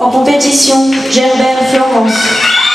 En compétition, Gerbert Florence.